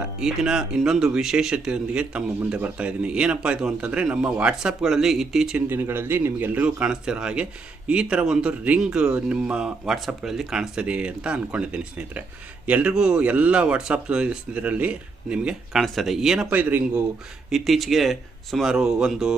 ನಮಸ್ಕಾರ. ಈ ದಿನ ಇನ್ನೊಂದು ವಿಶೇಷತೆಯೊಂದಿಗೆ ತಮ್ಮ ಮುಂದೆ ಬರ್ತಾ ಇದ್ದೀನಿ. ಏನಪ್ಪ ಇದು ಅಂತಂದರೆ, ನಮ್ಮ ವಾಟ್ಸಪ್ಗಳಲ್ಲಿ ಇತ್ತೀಚಿನ ದಿನಗಳಲ್ಲಿ ನಿಮಗೆಲ್ಲರಿಗೂ ಕಾಣಿಸ್ತಿರೋ ಹಾಗೆ ಈ ಥರ ಒಂದು ರಿಂಗ್ ನಿಮ್ಮ ವಾಟ್ಸಪ್ಗಳಲ್ಲಿ ಕಾಣಿಸ್ತಿದೆ ಅಂತ ಅಂದ್ಕೊಂಡಿದ್ದೀನಿ ಸ್ನೇಹಿತರೆ. ಎಲ್ರಿಗೂ ಎಲ್ಲ ವಾಟ್ಸಪ್ ಇದರಲ್ಲಿ ನಿಮಗೆ ಕಾಣಿಸ್ತದೆ. ಏನಪ್ಪ ಇದು ರಿಂಗು? ಇತ್ತೀಚೆಗೆ ಸುಮಾರು ಒಂದು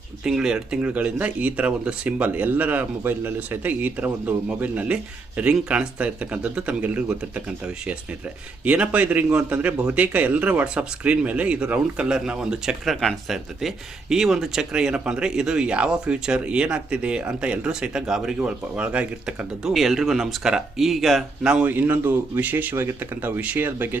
ತಿಂಗಳು, ಎರಡು ತಿಂಗಳುಗಳಿಂದ ಈ ಥರ ಒಂದು ಸಿಂಬಲ್, ಎಲ್ಲರ ಮೊಬೈಲ್ನಲ್ಲೂ ಸಹಿತ ಈ ಥರ ಒಂದು ಮೊಬೈಲ್ನಲ್ಲಿ ರಿಂಗ್ ಕಾಣಿಸ್ತಾ ಇರ್ತಕ್ಕಂಥದ್ದು ತಮಗೆಲ್ಲರಿಗೂ ಗೊತ್ತಿರ್ತಕ್ಕಂಥ ವಿಷಯ, ಸ್ನೇಹಿತರೆ. ಏನಪ್ಪ ಇದು ರಿಂಗು ಅಂತಂದರೆ ಬಹುತೇಕ ಎಲ್ಲರ ವಾಟ್ಸಪ್ ಸ್ಕ್ರೀನ್ ಮೇಲೆ ಇದು ರೌಂಡ್ ಕಲರ್ನ ಒಂದು ಚಕ್ರ ಕಾಣಿಸ್ತಾ ಇರ್ತೈತಿ. ಈ ಒಂದು ಚಕ್ರ ಏನಪ್ಪ ಅಂದರೆ ಇದು ಯಾವ ಫ್ಯೂಚರ್ ಏನಾಗ್ತಿದೆ ಅಂತ ಎಲ್ಲರೂ ಸಹಿತ ಗಾಬರಿಗೆ ಒಳಗಾಗಿರ್ತಕ್ಕಂಥದ್ದು. ಎಲ್ರಿಗೂ ನಮಸ್ಕಾರ. ಈಗ ನಾವು ಇನ್ನೊಂದು ವಿಶೇಷವಾಗಿರ್ತಕ್ಕಂಥ ವಿಷಯದ ಬಗ್ಗೆ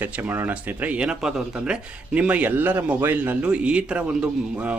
ಚರ್ಚೆ ಮಾಡೋಣ, ಸ್ನೇಹಿತರೆ. ಏನಪ್ಪ ಅದು ಅಂತಂದರೆ ನಿಮ್ಮ ಎಲ್ಲರ ಮೊಬೈಲ್ನಲ್ಲೂ ಈ ಥರ ಒಂದು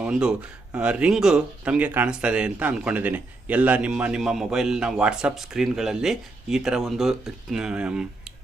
ಒಂದು ರಿಂಗು ತಮಗೆ ಕಾಣಿಸ್ತಾ ಇದೆ ಅಂತ ಅಂದ್ಕೊಂಡಿದ್ದೀನಿ ಎಲ್ಲ ನಿಮ್ಮ ನಿಮ್ಮ ಮೊಬೈಲ್ನ ವಾಟ್ಸಪ್ ಸ್ಕ್ರೀನ್ಗಳಲ್ಲಿ ಈ ಥರ ಒಂದು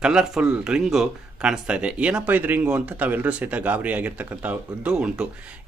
ಕಲರ್ಫುಲ್ ರಿಂಗು ಕಾಣಿಸ್ತಾ ಇದೆ. ಏನಪ್ಪ ಇದು ರಿಂಗು ಅಂತ ತಾವೆಲ್ಲರೂ ಸಹಿತ ಗಾಬರಿ ಆಗಿರ್ತಕ್ಕಂಥದ್ದು ಉಂಟು.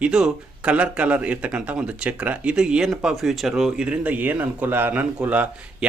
ಇದು ಕಲರ್ ಕಲರ್ ಇರ್ತಕ್ಕಂಥ ಒಂದು ಚಕ್ರ. ಇದು ಏನಪ್ಪ ಫ್ಯೂಚರು? ಇದರಿಂದ ಏನು ಅನುಕೂಲ, ಅನನುಕೂಲ,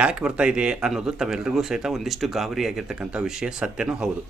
ಯಾಕೆ ಬರ್ತಾ ಇದೆ ಅನ್ನೋದು ತಾವೆಲ್ಲರಿಗೂ ಸಹಿತ ಒಂದಿಷ್ಟು ಗಾಬರಿ ಆಗಿರ್ತಕ್ಕಂಥ ವಿಷಯ ಸತ್ಯನೂ ಹೌದು.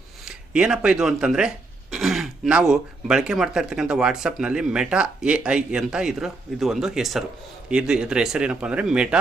ಏನಪ್ಪ ಇದು ಅಂತಂದರೆ ನಾವು ಬಳಕೆ ಮಾಡ್ತಾ ಇರ್ತಕ್ಕಂಥ ವಾಟ್ಸಪ್ನಲ್ಲಿ ಮೆಟಾ ಎ ಐ ಅಂತ ಇದ್ರ, ಇದು ಒಂದು ಹೆಸರು. ಇದು ಇದರ ಹೆಸರು ಏನಪ್ಪ ಅಂದರೆ ಮೆಟಾ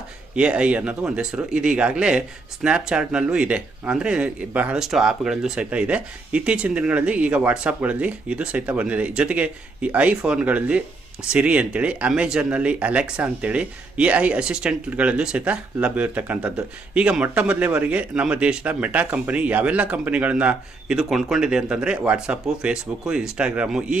ಎ ಐ ಅನ್ನೋದು ಒಂದು ಹೆಸರು. ಇದು ಈಗಾಗಲೇ ಸ್ನ್ಯಾಪ್ಚಾಟ್ನಲ್ಲೂ ಇದೆ. ಅಂದರೆ ಬಹಳಷ್ಟು ಆ್ಯಪ್ಗಳಲ್ಲೂ ಸಹಿತ ಇದೆ. ಇತ್ತೀಚಿನ ದಿನಗಳಲ್ಲಿ ಈಗ ವಾಟ್ಸಪ್ಗಳಲ್ಲಿ ಇದು ಸಹಿತ ಬಂದಿದೆ. ಜೊತೆಗೆ ಈ ಐಫೋನ್ಗಳಲ್ಲಿ ಸಿರಿ ಅಂತೇಳಿ, ಅಮೆಜಾನ್ನಲ್ಲಿ ಅಲೆಕ್ಸಾ ಅಂತೇಳಿ ಎ ಐ ಅಸಿಸ್ಟೆಂಟ್ಗಳಲ್ಲೂ ಸಹಿತ ಲಭ್ಯವಿರ್ತಕ್ಕಂಥದ್ದು ಈಗ ಮೊಟ್ಟ ಮೊದಲೇವರೆಗೆ ನಮ್ಮ ದೇಶದ ಮೆಟಾ ಕಂಪನಿ ಯಾವೆಲ್ಲ ಕಂಪನಿಗಳನ್ನು ಇದು ಕೊಂಡ್ಕೊಂಡಿದೆ ಅಂತಂದರೆ ವಾಟ್ಸಪ್ಪು, ಫೇಸ್ಬುಕ್ಕು, ಇನ್ಸ್ಟಾಗ್ರಾಮು ಈ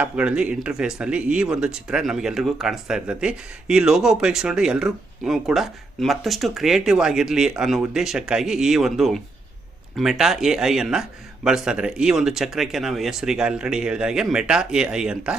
ಆ್ಯಪ್ಗಳಲ್ಲಿ ಇಂಟರ್ಫೇಸ್ನಲ್ಲಿ ಈ ಒಂದು ಚಿತ್ರ ನಮಗೆಲ್ರಿಗೂ ಕಾಣಿಸ್ತಾ ಇರ್ತೈತಿ. ಈ ಲೋಗೋ ಉಪಯೋಗಿಸ್ಕೊಂಡು ಎಲ್ಲರೂ ಕೂಡ ಮತ್ತಷ್ಟು ಕ್ರಿಯೇಟಿವ್ ಆಗಿರಲಿ ಅನ್ನೋ ಉದ್ದೇಶಕ್ಕಾಗಿ ಈ ಒಂದು ಮೆಟಾ ಎ ಐಯನ್ನು ಬಳಸ್ತಾ ಇದ್ದಾರೆ. ಈ ಒಂದು ಚಕ್ರಕ್ಕೆ ನಾವು ಹೆಸರಿಗೆ ಆಲ್ರೆಡಿ ಹೇಳಿದ ಹಾಗೆ ಮೆಟಾ ಎ ಐ ಅಂತ.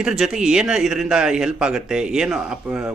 ಇದ್ರ ಜೊತೆಗೆ ಏನು ಇದರಿಂದ ಹೆಲ್ಪ್ ಆಗುತ್ತೆ, ಏನು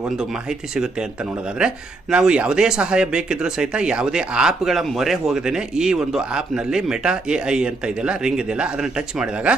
ಒಂದು ಮಾಹಿತಿ ಸಿಗುತ್ತೆ ಅಂತ ನೋಡೋದಾದರೆ, ನಾವು ಯಾವುದೇ ಸಹಾಯ ಬೇಕಿದ್ರೂ ಸಹಿತ ಯಾವುದೇ ಆ್ಯಪ್ಗಳ ಮೊರೆ ಹೋಗದೇ ಈ ಒಂದು ಆ್ಯಪ್ನಲ್ಲಿ ಮೆಟಾ ಎ ಐ ಅಂತ ಇದೆಯಲ್ಲ ರಿಂಗ್ ಇದೆಯಲ್ಲ ಅದನ್ನು ಟಚ್ ಮಾಡಿದಾಗ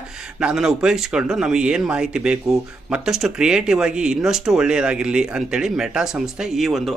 ನಾ, ಅದನ್ನು ಉಪಯೋಗಿಸ್ಕೊಂಡು ನಮಗೆ ಏನು ಮಾಹಿತಿ ಬೇಕು, ಮತ್ತಷ್ಟು ಕ್ರಿಯೇಟಿವ್ ಆಗಿ ಇನ್ನಷ್ಟು ಒಳ್ಳೆಯದಾಗಿರಲಿ ಅಂತೇಳಿ ಮೆಟಾ ಸಂಸ್ಥೆ ಈ ಒಂದು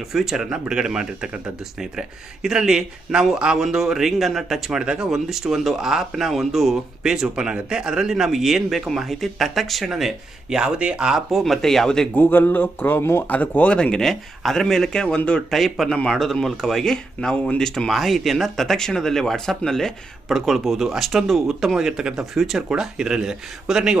ಫ್ಯೂಚರನ್ನು ಬಿಡುಗಡೆ ಮಾಡಿರ್ತಕ್ಕಂಥದ್ದು ಸ್ನೇಹಿತರೆ. ಇದರಲ್ಲಿ ನಾವು ಆ ಒಂದು ರಿಂಗನ್ನು ಟಚ್ ಮಾಡಿದಾಗ ಒಂದಿಷ್ಟು ಒಂದು ಆ್ಯಪ್ನ ಒಂದು ಪೇಜ್ ಓಪನ್ ಆಗುತ್ತೆ. ಅದರಲ್ಲಿ ನಾವು ಏನು ಬೇಕೋ ಮಾಹಿತಿ ತತ್ಕ್ಷಣವೇ ಯಾವುದೇ ಆ್ಯಪು ಮತ್ತು ಯಾವುದೇ ಗೂಗಲ್ಲು ಕ್ರೋಮು ಅದಕ್ಕೆ ಹೋಗದಂಗೆ ಅದರ ಮೇಲಕ್ಕೆ ಒಂದು ಟೈಪನ್ನು ಮಾಡೋದ್ರ ಮೂಲಕವಾಗಿ ನಾವು ಒಂದಿಷ್ಟು ಮಾಹಿತಿಯನ್ನು ತತ್ಕ್ಷಣದಲ್ಲೇ ವಾಟ್ಸಪ್ನಲ್ಲೇ ಪಡ್ಕೊಳ್ಬೋದು. ಅಷ್ಟೊಂದು ಉತ್ತಮವಾಗಿರ್ತಕ್ಕಂಥ ಫ್ಯೂಚರ್ ಕೂಡ ಇದರಲ್ಲಿದೆ. ಉದಾಹರಣೆಗೆ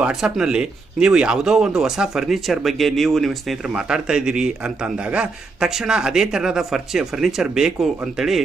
ವಾಟ್ಸಪ್ನಲ್ಲಿ ನೀವು ಯಾವುದೋ ಒಂದು ಹೊಸ ಫರ್ನಿಚರ್ ಬಗ್ಗೆ ನೀವು ನಿಮ್ಮ ಸ್ನೇಹಿತರು ಮಾತಾಡ್ತಾ ಇದ್ದೀರಿ ಅಂತ ಅಂದಾಗ ತಕ್ಷಣ ಅದೇ ಥರದ ಫರ್ಚಿ, ಫರ್ನಿಚರ್ ಬೇಕು ಅಂತೇಳಿ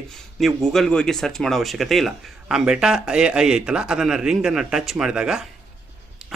ನೀವು ಗೂಗಲ್ಗೆ ಹೋಗಿ ಸರ್ಚ್ ಮಾಡೋ ಅವಶ್ಯಕತೆ ಇಲ್ಲ. ಆ ಬೆಟಾ ಎ ಐ ಐತಲ್ಲ, ಅದನ್ನು ರಿಂಗನ್ನು ಟಚ್ ಮಾಡಿದಾಗ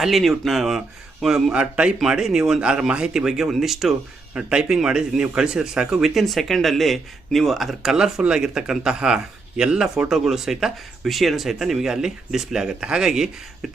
ಅಲ್ಲಿ ನೀವು ಟೈಪ್ ಮಾಡಿ ನೀವು ಒಂದು ಅದರ ಮಾಹಿತಿ ಬಗ್ಗೆ ಒಂದಿಷ್ಟು ಟೈಪಿಂಗ್ ಮಾಡಿ ನೀವು ಕಳಿಸಿದ್ರೆ ಸಾಕು. ವಿತಿನ್ ಸೆಕೆಂಡಲ್ಲಿ ನೀವು ಅದರ ಕಲರ್ಫುಲ್ ಆಗಿರ್ತಕ್ಕಂತಹ ಎಲ್ಲ ಫೋಟೋಗಳು ಸಹಿತ, ವಿಷಯನೂ ಸಹಿತ ನಿಮಗೆ ಅಲ್ಲಿ ಡಿಸ್ಪ್ಲೇ ಆಗುತ್ತೆ. ಹಾಗಾಗಿ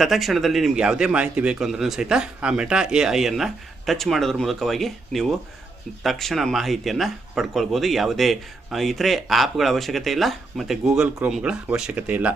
ತತ್ಕ್ಷಣದಲ್ಲಿ ನಿಮ್ಗೆ ಯಾವುದೇ ಮಾಹಿತಿ ಬೇಕು ಅಂದ್ರೂ ಸಹಿತ ಆ ಮೆಟಾ ಎ ಐಯನ್ನು ಟಚ್ ಮಾಡೋದ್ರ ಮೂಲಕವಾಗಿ ನೀವು ತಕ್ಷಣ ಮಾಹಿತಿಯನ್ನು ಪಡ್ಕೊಳ್ಬೋದು. ಯಾವುದೇ ಇತರೆ ಆ್ಯಪ್ಗಳ ಅವಶ್ಯಕತೆ ಇಲ್ಲ, ಮತ್ತು ಗೂಗಲ್ ಕ್ರೋಮ್ಗಳ ಅವಶ್ಯಕತೆ ಇಲ್ಲ.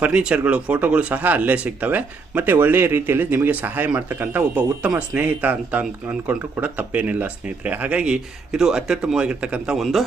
ಫರ್ನಿಚರ್ಗಳು, ಫೋಟೋಗಳು ಸಹ ಅಲ್ಲೇ ಸಿಗ್ತವೆ. ಮತ್ತು ಒಳ್ಳೆಯ ರೀತಿಯಲ್ಲಿ ನಿಮಗೆ ಸಹಾಯ ಮಾಡ್ತಕ್ಕಂಥ ಒಬ್ಬ ಉತ್ತಮ ಸ್ನೇಹಿತ ಅಂತ ಅನ್ ಅಂದ್ಕೊಂಡ್ರೂ ಕೂಡ ತಪ್ಪೇನಿಲ್ಲ ಸ್ನೇಹಿತರೆ. ಹಾಗಾಗಿ ಇದು ಅತ್ಯುತ್ತಮವಾಗಿರ್ತಕ್ಕಂಥ ಒಂದು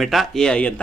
ಮೆಟಾ ಎ ಐ ಅಂತ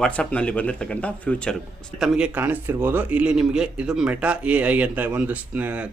ವಾಟ್ಸಪ್ನಲ್ಲಿ ಬಂದಿರತಕ್ಕಂಥ ಫ್ಯೂಚರ್ ತಮಗೆ ಕಾಣಿಸ್ತಿರ್ಬೋದು, ಇಲ್ಲಿ ನಿಮಗೆ ಇದು ಮೆಟಾ ಎ ಐ ಅಂತ ಒಂದು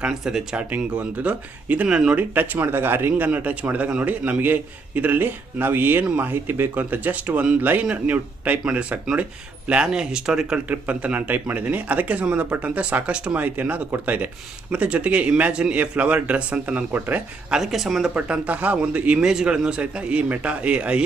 ಕಾಣಿಸ್ತದೆ ಚಾಟಿಂಗ್ ಒಂದು ಇದನ್ನು ನೋಡಿ ಟಚ್ ಮಾಡಿದಾಗ, ಆ ರಿಂಗನ್ನು ಟಚ್ ಮಾಡಿದಾಗ ನೋಡಿ ನಮಗೆ ಇದರಲ್ಲಿ ನಾವು ಏನು ಮಾಹಿತಿ ಬೇಕು ಅಂತ ಜಸ್ಟ್ ಒಂದು ಲೈನ್ ನೀವು ಟೈಪ್ ಮಾಡಿದ್ರೆ ಸಾಕು. ನೋಡಿ ಪ್ಲ್ಯಾನ್ ಎ ಹಿಸ್ಟಾರಿಕಲ್ ಟ್ರಿಪ್ ಅಂತ ನಾನು ಟೈಪ್ ಮಾಡಿದ್ದೀನಿ. ಅದಕ್ಕೆ ಸಂಬಂಧಪಟ್ಟಂತೆ ಸಾಕಷ್ಟು ಮಾಹಿತಿಯನ್ನು ಅದು ಕೊಡ್ತಾ ಇದೆ. ಮತ್ತು ಜೊತೆಗೆ ಇಮ್ಯಾಜಿನ್ ಎ ಫ್ಲವರ್ ಡ್ರೆಸ್ ಅಂತ ನಾನು ಕೊಟ್ಟರೆ ಅದಕ್ಕೆ ಸಂಬಂಧಪಟ್ಟಂತಹ ಒಂದು ಇಮೇಜ್ಗಳನ್ನು ಸಹಿತ ಈ ಮೆಟಾ ಎ ಐ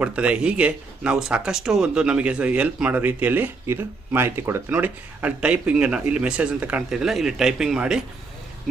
ಕೊಡ್ತದೆ. ಹೀಗೆ ನಾವು ಸಾಕಷ್ಟು ಒಂದು ನಮಗೆ ಹೆಲ್ಪ್ ಮಾಡೋ ರೀತಿಯಲ್ಲಿ ಇದು ಮಾಹಿತಿ ಕೊಡುತ್ತೆ. ನೋಡಿ ಅಲ್ಲಿ ಟೈಪಿಂಗನ್ನು ಇಲ್ಲಿ ಮೆಸೇಜ್ ಅಂತ ಕಾಣ್ತಾ ಇದೆಯಲ್ಲ, ಇಲ್ಲಿ ಟೈಪಿಂಗ್ ಮಾಡಿ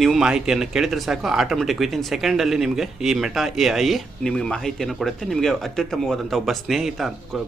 ನೀವು ಮಾಹಿತಿಯನ್ನು ಕೇಳಿದರೆ ಸಾಕು. ಆಟೋಮೆಟಿಕ್ ವಿತಿನ್ ಸೆಕೆಂಡಲ್ಲಿ ನಿಮಗೆ ಈ ಮೆಟಾ ಎ ಐ ನಿಮಗೆ ಮಾಹಿತಿಯನ್ನು ಕೊಡುತ್ತೆ. ನಿಮಗೆ ಅತ್ಯುತ್ತಮವಾದಂಥ ಒಬ್ಬ ಸ್ನೇಹಿತ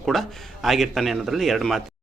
ಕೂಡ ಆಗಿರ್ತಾನೆ ಅನ್ನೋದರಲ್ಲಿ ಎರಡು ಮಾತು